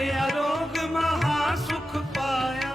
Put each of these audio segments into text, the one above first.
ਕਾਟਿਆ ਰੋਗ ਮਹਾ ਸੁਖ ਪਾਇਆ,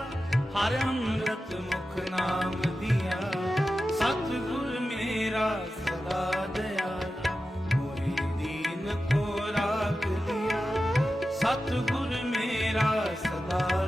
ਹਰ ਅੰਮ੍ਰਿਤ ਮੁਖ ਨਾਮ ਦਿਆ। ਸਤਿਗੁਰ ਮੇਰਾ ਸਦਾ ਦਇਆਲਾ ਮੋਹਿ ਦੀਨ ਕੋ ਰਾਖ ਲਿਆ। ਸਤਿਗੁਰ ਮੇਰਾ ਸਦਾ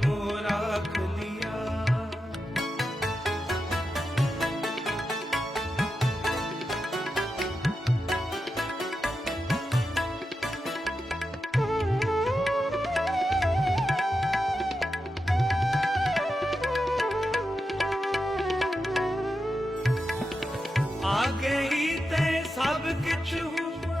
किछ हुआ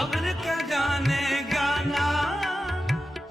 अबर का जाने गाना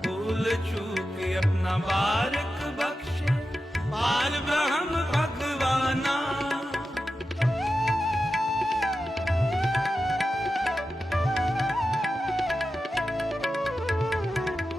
भूल चूक अपना बारक बख्शे पार ब्रह्म भगवाना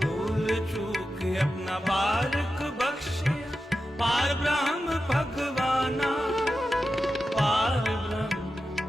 भूल चूक अपना बारक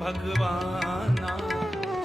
ਭਗਵਾਨਾ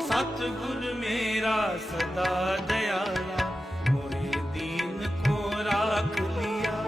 ਸਤਿਗੁਰ ਮੇਰਾ ਸਦਾ ਦਇਆਲਾ ਮੋਏ ਦੀਨ ਕੋ ਰਾਖ ਲਿਆ।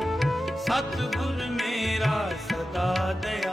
ਸਤਿਗੁਰ ਮੇਰਾ ਸਦਾ ਦਇਆਲਾ